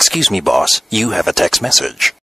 Excuse me, boss. You have a text message.